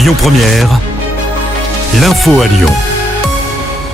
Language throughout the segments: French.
Lyon Première, l'info à Lyon.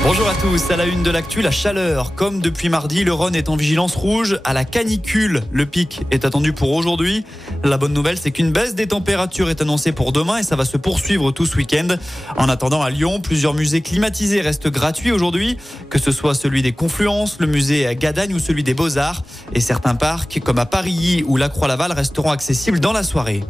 Bonjour à tous, à la une de l'actu, la chaleur. Comme depuis mardi, le Rhône est en vigilance rouge à la canicule. Le pic est attendu pour aujourd'hui. La bonne nouvelle, c'est qu'une baisse des températures est annoncée pour demain et ça va se poursuivre tout ce week-end. En attendant, à Lyon, plusieurs musées climatisés restent gratuits aujourd'hui, que ce soit celui des Confluences, le musée à Gadagne ou celui des Beaux-Arts. Et certains parcs, comme à Paris ou la Croix-Laval, resteront accessibles dans la soirée.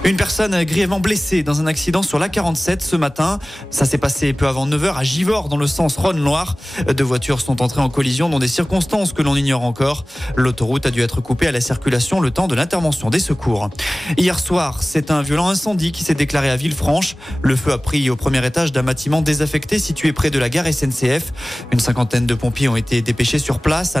Une personne grièvement blessée dans un accident sur la 47 ce matin. Ça s'est passé peu avant 9h à Givors dans le sens Rhône-Loire. Deux voitures sont entrées en collision dans des circonstances que l'on ignore encore. L'autoroute a dû être coupée à la circulation le temps de l'intervention des secours. Hier soir, c'est un violent incendie qui s'est déclaré à Villefranche. Le feu a pris au premier étage d'un bâtiment désaffecté situé près de la gare SNCF. Une cinquantaine de pompiers ont été dépêchés sur place. À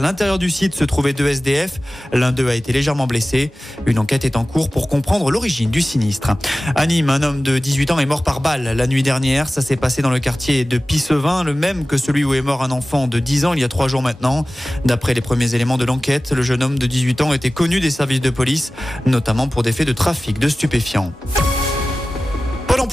l'intérieur du site se trouvaient deux SDF. L'un d'eux a été légèrement blessé. Une enquête est en cours pour comprendre l'origine du sinistre. À Nîmes, un homme de 18 ans est mort par balle la nuit dernière. Ça s'est passé dans le quartier de Pissevin, le même que celui où est mort un enfant de 10 ans il y a trois jours maintenant. D'après les premiers éléments de l'enquête, le jeune homme de 18 ans était connu des services de police, notamment pour des faits de trafic de stupéfiants.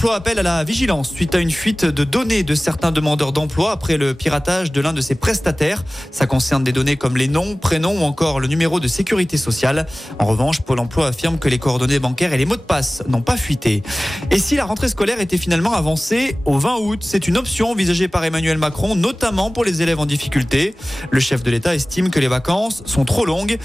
Emploi appelle à la vigilance suite à une fuite de données de certains demandeurs d'emploi après le piratage de l'un de ses prestataires. Ça concerne des données comme les noms, prénoms ou encore le numéro de sécurité sociale. En revanche, Pôle emploi affirme que les coordonnées bancaires et les mots de passe n'ont pas fuité. Et si la rentrée scolaire était finalement avancée au 20 août, c'est une option envisagée par Emmanuel Macron, notamment pour les élèves en difficulté. Le chef de l'État estime que les vacances sont trop longues.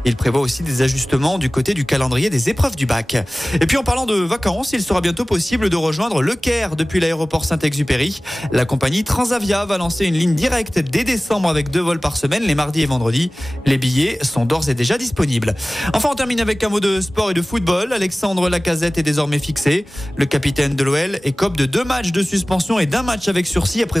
Il prévoit aussi des ajustements du côté du calendrier des épreuves du bac. Et puis en parlant de vacances, il sera bientôt possible de le Caire depuis l'aéroport Saint-Exupéry. La compagnie Transavia va lancer une ligne directe dès décembre avec deux vols par semaine, les mardis et vendredis. Les billets sont d'ores et déjà disponibles. Enfin, on termine avec un mot de sport et de football. Alexandre Lacazette est désormais fixé. Le capitaine de l'OL écope de deux matchs de suspension et d'un match avec sursis après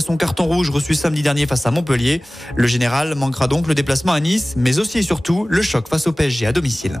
son carton rouge reçu samedi dernier face à Montpellier. Le général manquera donc le déplacement à Nice, mais aussi et surtout le choc face au PSG à domicile.